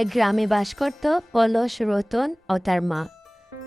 এক গ্রামে বাস করত পলস, রতন ও তার মা।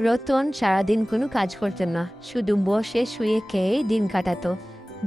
রতন সারাদিন কোনো কাজ করতো না, শুধু বসে শুয়ে খেয়েই দিন কাটাতো।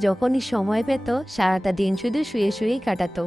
যখনই সময় পেত, সারাটা দিন শুধু শুয়ে শুয়েই কাটাতো।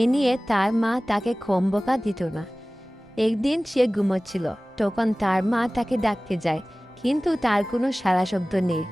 এ নিয়ে তার মা তাকে খম্বকা দিত না। একদিন সে ঘুমোচ্ছিল, তখন তার মা তাকে ডাকতে যায়, কিন্তু তার কোনো সারা শব্দ নেই।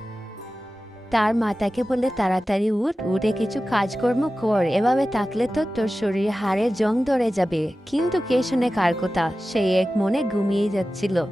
তার মা তাকে বলে তাড়াতাড়ি উঠ, উঠে কিছু কাজকর্ম কর, এভাবে থাকলে তো তোর শরীর হাড়ে জং ধরে যাবে। কিন্তু কে শুনে কার কথা? সে এক মনে ঘুমিয়ে যাচ্ছিল।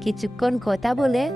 কিছুক্ষণ কথা বলে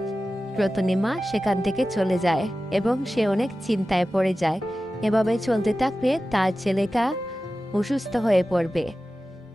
রতনী মা সেখান থেকে চলে যায় এবং সে অনেক চিন্তায় পড়ে যায়। এভাবে চলতে থাকলে তার ছেলেটা অসুস্থ হয়ে পড়বে।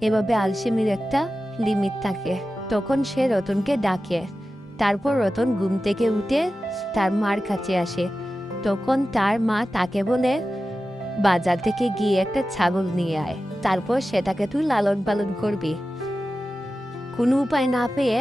এভাবে আলসেমির একটা লিমিট থাকে। তখন সে রতনকে ডাকে। তারপর রতন ঘুম থেকে উঠে তার মার কাছে আসে। তখন তার মা তাকে বলে, বাজার থেকে গিয়ে একটা ছাগল নিয়ে আয়, তারপর সেটাকে তুই লালন পালন করবি। কোনো উপায় না পেয়ে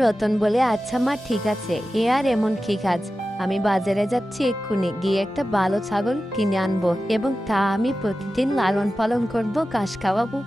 রতন বলে আচ্ছা মা, ঠিক আছে, এ আর এমন কি কাজ? আমি বাজারে যাচ্ছি এক্ষুনি, গিয়ে একটা ভালো ছাগল কিনে আনব এবং তা আমি প্রতিদিন লালন পালন করব, ঘাস খাওয়াবো।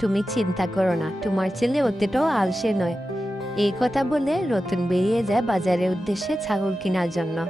তুমি চিন্তা করো না, তোমার ছেলে অতটাও আলসে নয়। এই কথা বলে রতন বেরিয়ে যায় বাজারের উদ্দেশ্যে ছাগল কেনার জন্য।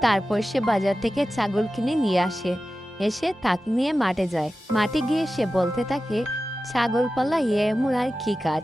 তারপর সে বাজার থেকে ছাগল কিনে নিয়ে আসে। এসে তাক নিয়ে মাঠে যায়। মাঠে গিয়ে সে বলতে থাকে ছাগল পালা এমন আর কি কাজ?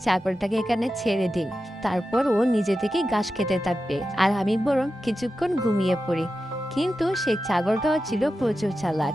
ছাগলটাকে এখানে ছেড়ে দিন। তারপর ও নিজে থেকে ঘাস খেতে থাকবে। আর আমি বরং কিছুক্ষণ ঘুমিয়ে পড়ি। কিন্তু সেই ছাগলটাও ছিল প্রচুর চালাক।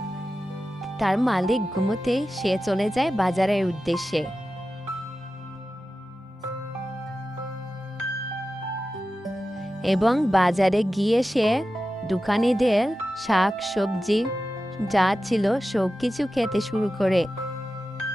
তার মালিক ঘুমোতে সে চলে যায় বাজারের উদ্দেশ্যে। এবং বাজারে গিয়ে সে দোকানিদের শাক, সবজি যা ছিল সব কিছু খেতে শুরু করে।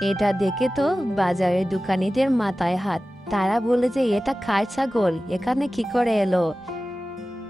এটা দেখে তো বাজারের দোকানিদের মাথায় হাত। তারা বলে যে, এটা খায় ছাগল? এখানে কি করে এলো?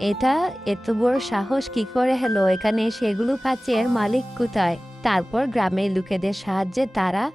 এটা এত বড় সাহস কি করে হলো? এখানে সেগুলো খাচ্ছে এর মালিক কোথায়? তারপর গ্রামের লোকেদের সাহায্যে তারা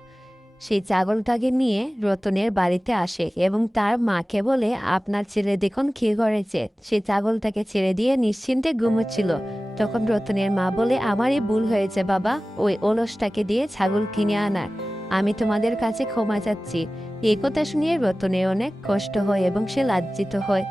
সেই ছাগলটাকে নিয়ে রতনের বাড়িতে আসে এবং তার মাকে বলে, আপনার ছেলে দেখুন কি করেছে। সেই ছাগলটাকে ছেড়ে দিয়ে নিশ্চিন্তে ঘুমোচ্ছিল। তখন রতনের মা বলে, আমারই ভুল হয়েছে বাবা, ওই অলসটাকে দিয়ে ছাগল কিনে আনার। আমি তোমাদের কাছে ক্ষমা চাচ্ছি। এই কথা শুনিয়ে রতনের অনেক কষ্ট হয় এবং সে লাজ্জিত হয়।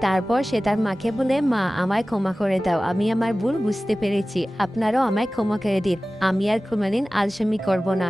তারপর সে তার মাকে বলে, মা, আমায় ক্ষমা করে দাও, আমি আমার ভুল বুঝতে পেরেছি, আপনারাও আমায় ক্ষমা করে দিন, আমি আর কোনোদিন আলসেমি করব না।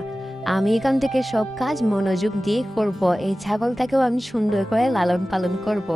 আমি এখান থেকে সব কাজ মনোযোগ দিয়ে করব, এই ছাগলটাকেও আমি সুন্দর করে লালন পালন করব,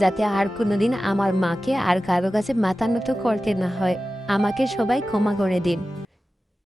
যাতে আর কোনোদিন আমার মাকে আর কারও কাছে মাথা নত করতে না হয়। আমাকে সবাই ক্ষমা করে দিন।